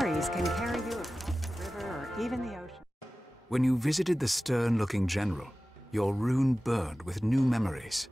Ferries can carry you across the river or even the ocean. When you visited the stern looking general, your rune burned with new memories.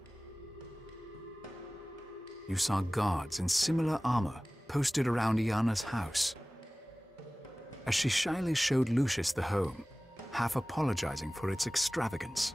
You saw guards in similar armor posted around Iana's house. As she shyly showed Lucius the home, half apologizing for its extravagance.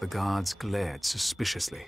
The guards glared suspiciously.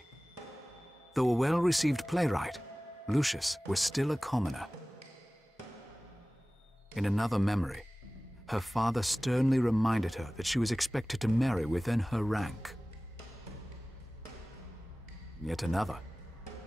Though a well received playwright, Lucius was still a commoner. In another memory, her father sternly reminded her that she was expected to marry within her rank. Yet another,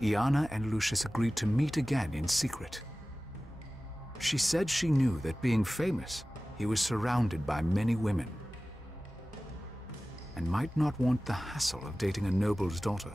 Iana and Lucius agreed to meet again in secret. She said she knew that being famous, he was surrounded by many women and might not want the hassle of dating a noble's daughter.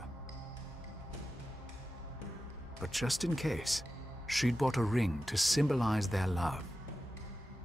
But just in case, she'd bought a ring to symbolize their love.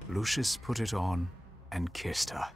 Lucius put it on and kissed her.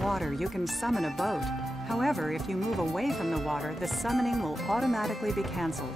Water, you can summon a boat. However, if you move away from the water, the summoning will automatically be cancelled.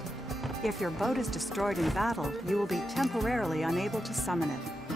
If your boat is destroyed in battle, you will be temporarily unable to summon it.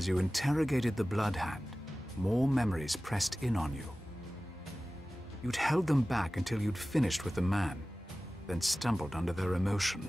As you interrogated the Bloodhand, more memories pressed in on you. You'd held them back until you'd finished with the man, then stumbled under their emotion.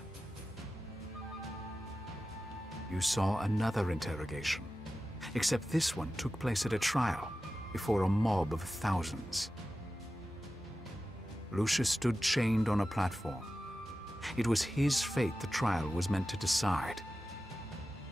You saw another interrogation, except this one took place at a trial before a mob of thousands. Lucius stood chained on a platform. It was his fate the trial was meant to decide.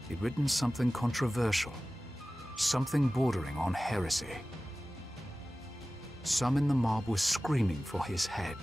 He'd written something controversial, something bordering on heresy. Some in the mob were screaming for his head.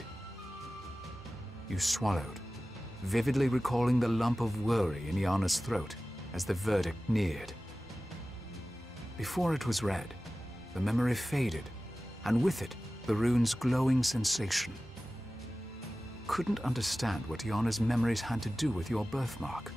You swallowed, vividly recalling the lump of worry in Iana's throat as the verdict neared. Before it was read, the memory faded, and with it, the rune's glowing sensation. Couldn't understand what Iana's memories had to do with your birthmark.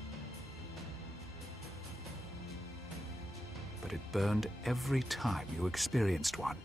It burned every time you experienced one.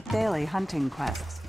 Daily hunting quests.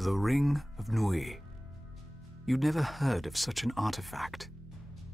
The Ring of Nui. You'd never heard of such an artifact,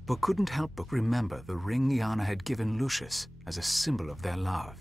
but couldn't help but remember the ring Iana had given Lucius as a symbol of their love.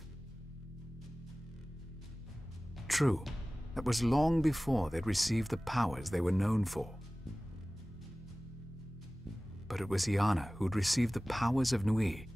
True, that was long before they'd received the powers they were known for. But it was Iana who'd received the powers of Nui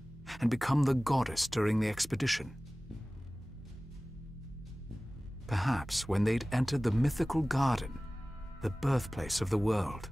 and become the goddess during the expedition. Perhaps when they'd entered the mythical garden, the birthplace of the world.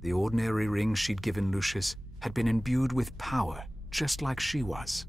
The ordinary ring she'd given Lucius had been imbued with power, just like she was.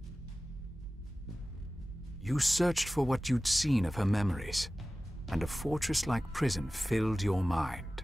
You searched for what you'd seen of her memories, and a fortress-like prison filled your mind.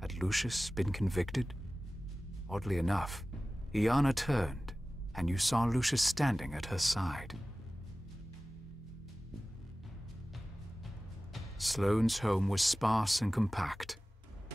Had Lucius been convicted? Oddly enough, Iana turned, and you saw Lucius standing at her side. Sloane's home was sparse and compact.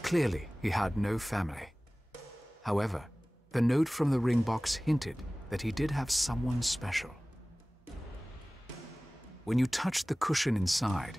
Clearly, he had no family. However, the note from the ring box hinted that he did have someone special. When you touched the cushion inside,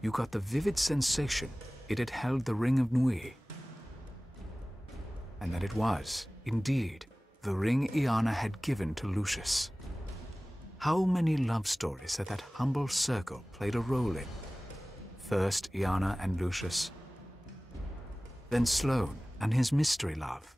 you got the vivid sensation it had held the Ring of Nui. And that it was, indeed, the ring Iana had given to Lucius. How many love stories had that humble circle played a role in? First Iana and Lucius, then Sloane and his mystery love.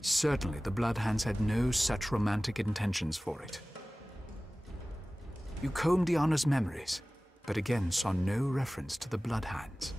Certainly the Bloodhands had no such romantic intentions for it. You combed Iana's memories, but again saw no reference to the Bloodhands.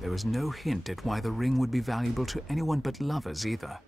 There was no hint at why the ring would be valuable to anyone but lovers either.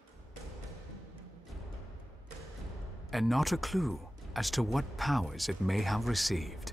And not a clue as to what powers it may have received.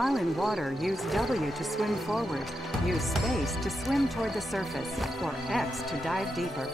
While in water, use W to swim forward, use space to swim toward the surface, or X to dive deeper.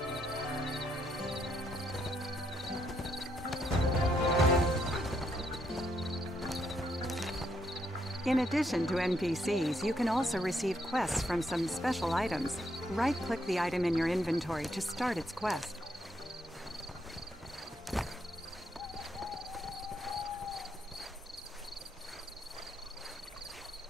In addition to NPCs, you can also receive quests from some special items. Right-click the item in your inventory to start its quest.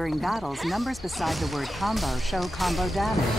During battles, numbers beside the word combo show combo damage.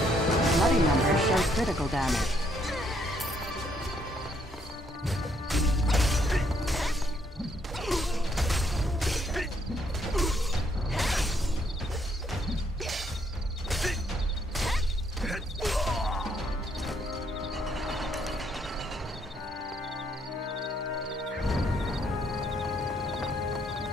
Bloody numbers show critical damage.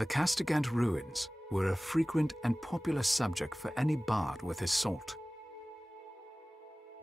The Castigant ruins were a frequent and popular subject for any bard with his salt.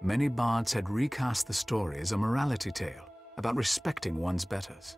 Many bards had recast the story as a morality tale about respecting one's betters.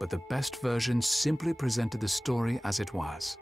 But the best version simply presented the story as it was,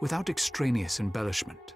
without extraneous embellishment.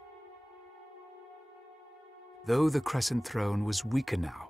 Though the Crescent Throne was weaker now,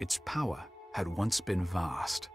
its power had once been vast.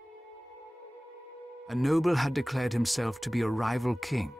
A noble had declared himself to be a rival king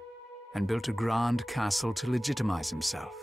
and built a grand castle to legitimize himself.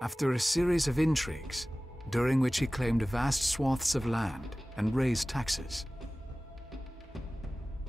After a series of intrigues, during which he claimed vast swaths of land and raised taxes,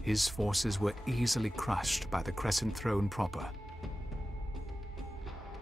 his forces were easily crushed by the Crescent Throne proper.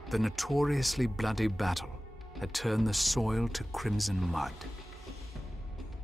The notoriously bloody battle had turned the soil to crimson mud.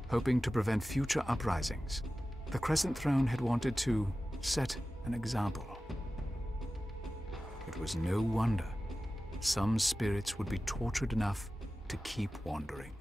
Hoping to prevent future uprisings, the Crescent Throne had wanted to set an example. It was no wonder some spirits would be tortured enough to keep wandering.